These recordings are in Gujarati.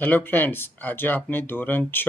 હેલો ફ્રેન્ડ્સ આજે આપણે ધોરણ છ,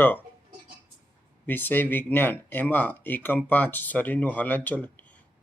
વિષય વિજ્ઞાન. એમાં એકમ પાંચ, શરીરનું હલનચલન,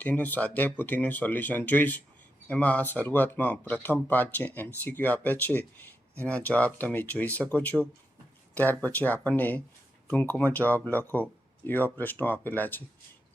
તેનું સ્વાધ્યાય પોથીનું સોલ્યુશન જોઈશું. એમાં આ શરૂઆતમાં પ્રથમ પાંચ જે એમસીક્યુ આપ્યા છે, એના જવાબ તમે જોઈ શકો છો. ત્યાર પછી આપણને ટૂંકમાં જવાબ લખો એવા પ્રશ્નો આપેલા છે.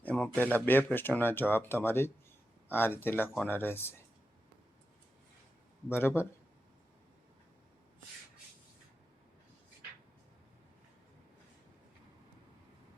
એમાં પહેલાં બે પ્રશ્નોના જવાબ તમારે આ રીતે લખવાના રહેશે. બરાબર?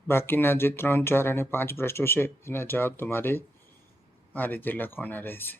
બાકીના જે ત્રણ, ચાર અને પાંચ પ્રશ્નો છે, એના જવાબ તમારે આ રીતે લખવાના રહેશે.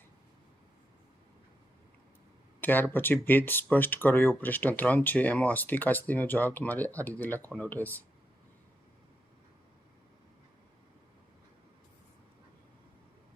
ત્યાર પછી ભેદ સ્પષ્ટ કરો એવો પ્રશ્ન ત્રણ છે, એમાં અસ્થિકાસ્તીનો જવાબ તમારે આ રીતે લખવાનો રહેશે.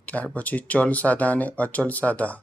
ત્યાર પછી ચલ સાદા અને અચલ સાદા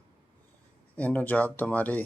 એનો જવાબ તમારે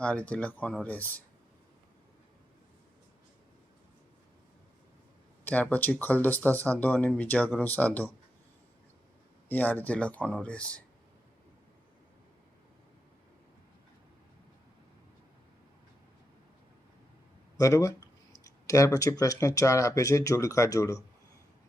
આ રીતે લખવાનો રહેશે. ત્યાર પછી ખલદસ્તા સાધો અને મિજાગરો સાધો. એ આ રીતે લખવાનો રહેશે. બરોબર? ત્યાર પછી પ્રશ્ન ચાર આપે છે, જોડકા જોડો.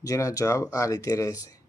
જેના જવાબ આ રીતે રહેશે.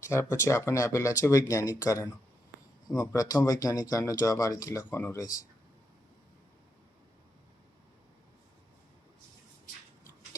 ત્યાર પછી આપણને આપેલા છે વૈજ્ઞાનિક કારણો એમાં પ્રથમ વૈજ્ઞાનિક કારણનો જવાબ આ રીતે લખવાનો રહેશે.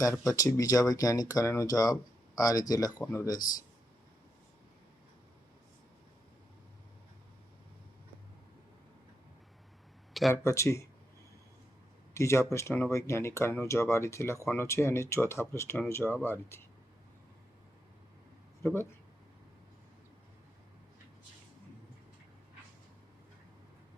ત્યાર પછી બીજા વૈજ્ઞાનિક કારણનો જવાબ આ રીતે લખવાનો રહેશે. ત્યાર પછી ત્રીજા પ્રશ્નનો વૈજ્ઞાનિક કારણનો જવાબ આ રીતે લખવાનો છે અને ચોથા પ્રશ્નનો જવાબ આ રીતે. બરાબર?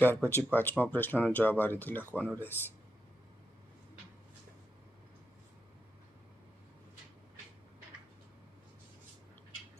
ત્યાર પછી પાંચમા પ્રશ્નનો જવાબ આ રીતે લખવાનો રહેશે.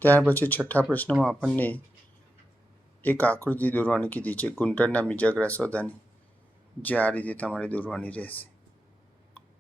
ત્યાર પછી છઠ્ઠા પ્રશ્નમાં આપણને એક આકૃતિ દોરવાની કીધી છે ગુંટરના મિજાગરા સોદાની જે આ રીતે તમારે દોરવાની રહેશે.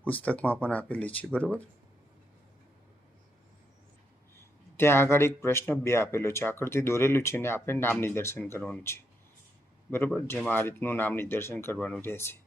પુસ્તકમાં પણ આપેલી છે, બરોબર? ત્યાં આગળ એક પ્રશ્ન બે આપેલો છે, આકૃતિ દોરેલું છે અને આપણે નામ નિદર્શન કરવાનું છે. બરોબર? જેમાં આ રીતનું નામ નિદર્શન કરવાનું રહેશે.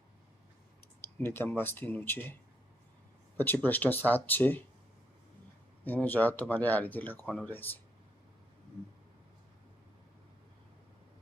નિતંબાસ્થિનું છે. પછી પ્રશ્ન સાત છે. એનો જવાબ તમારે આ રીતે લખવાનો રહેશે.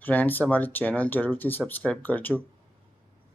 ફ્રેન્ડ્સ, અમારી ચેનલ જરૂરથી સબસ્ક્રાઈબ કરજો.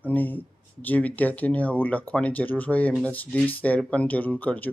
અને જે વિદ્યાર્થીઓને આવું લખવાની જરૂર હોય એમના સુધી શેર પણ જરૂર કરજો.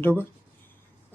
બરાબર?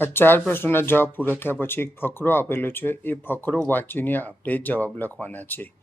આ ચાર પ્રશ્નોના જવાબ પૂરા થયા પછી એક ફકરો આપેલો છે. એ ફકરો વાંચીને આપણે જવાબ લખવાના છે.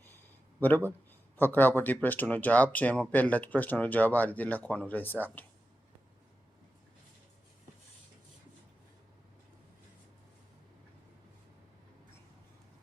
બરાબર? ફકરા પરથી પ્રશ્નનો જવાબ છે. એમાં પહેલા જ પ્રશ્નનો જવાબ આ રીતે લખવાનો રહેશે આપણે.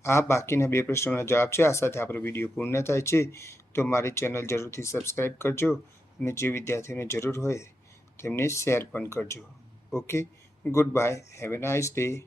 આ બાકીના બે પ્રશ્નોના જવાબ છે. આ સાથે આપણો વીડિયો પૂર્ણ થાય છે. તો મારી ચેનલ જરૂરથી સબસ્ક્રાઈબ કરજો અને જે વિદ્યાર્થીઓને જરૂર હોય તેમને શેર પણ કરજો. okay goodbye. Have a nice day.